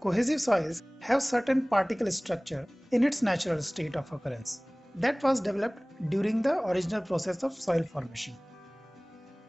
cohesive soils have certain particle structure in its natural state of occurrence that was developed during the original process of soil formation.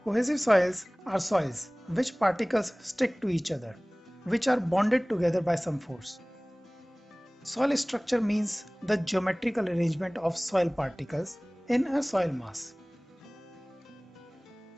Cohesive soils are soils which particles stick to each other, which are bonded together by some force. Soil structure means the geometrical arrangement of soil particles in a soil mass.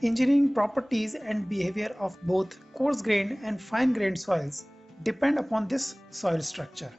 Engineering properties and behavior of both coarse-grained and fine-grained soils depend upon this soil structure.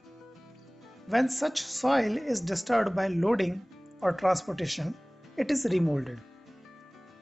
When such soil is disturbed by loading or transportation, it is remolded.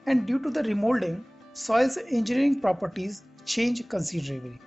And due to the remolding, soil's engineering properties change considerably.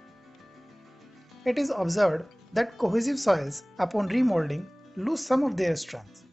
It is observed that cohesive soils upon remolding lose some of their strength.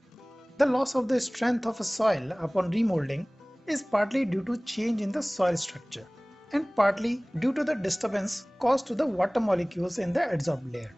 The loss of the strength of a soil upon remolding is partly due to change in the soil structure and partly due to the disturbance caused to the water molecules in the adsorbed layer.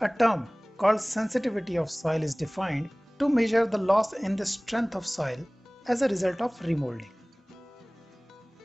A term called sensitivity of soil is defined to measure the loss in the strength of soil as a result of remolding.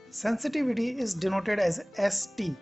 Sensitivity is denoted as ST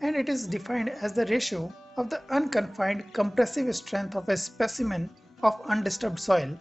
and it is defined as the ratio of the unconfined compressive strength of a specimen of undisturbed soil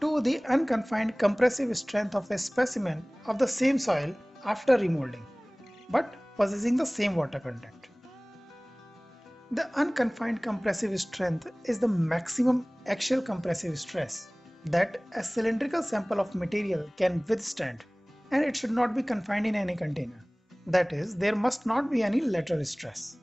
to the unconfined compressive strength of a specimen of the same soil after remolding, but possessing the same water content. The unconfined compressive strength is the maximum axial compressive stress that a cylindrical sample of material can withstand and it should not be confined in any container. That is, there must not be any lateral stress.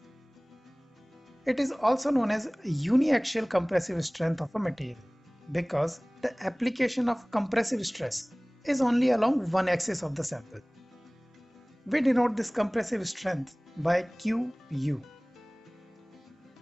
It is also known as uniaxial compressive strength of a material because the application of compressive stress is only along one axis of the sample. We denote this compressive strength by QU.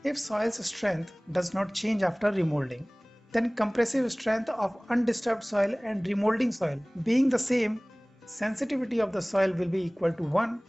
If soil's strength does not change after remolding, then compressive strength of undisturbed soil and remolding soil being the same, sensitivity of the soil will be equal to 1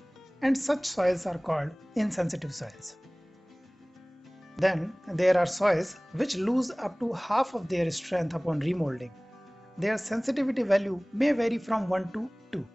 and such soils are called insensitive soils. Then there are soils which lose up to half of their strength upon remolding. Their sensitivity value may vary from 1 to 2.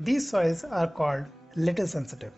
These soils are called little sensitive.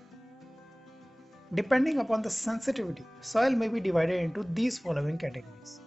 Depending upon the sensitivity, soil may be divided into these following categories.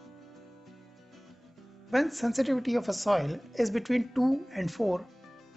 When sensitivity of a soil is between 2 and 4,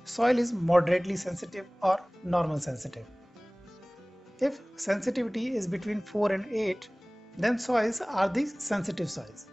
soil is moderately sensitive or normal sensitive. If sensitivity is between 4 and 8, then soils are the sensitive soils.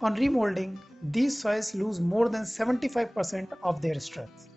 On remolding, these soils lose more than 75% of their strength.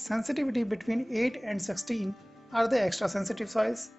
Sensitivity between 8 and 16 are the extra sensitive soils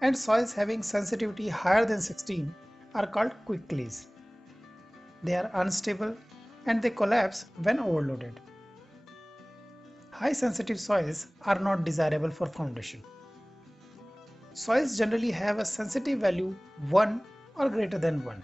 and soils having sensitivity higher than 16 are called quick clays. They are unstable and they collapse when overloaded. High sensitive soils are not desirable for foundation. Soils generally have a sensitive value 1 or greater than 1.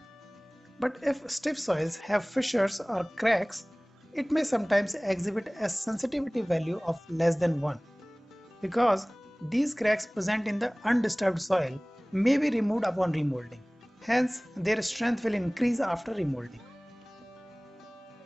But if stiff soils have fissures or cracks, it may sometimes exhibit a sensitivity value of less than 1 because these cracks present in the undisturbed soil may be removed upon remolding. Hence, their strength will increase after remolding.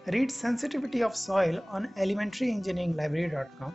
Read sensitivity of soil on elementaryengineeringlibrary.com.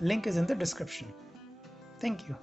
Link is in the description. Thank you.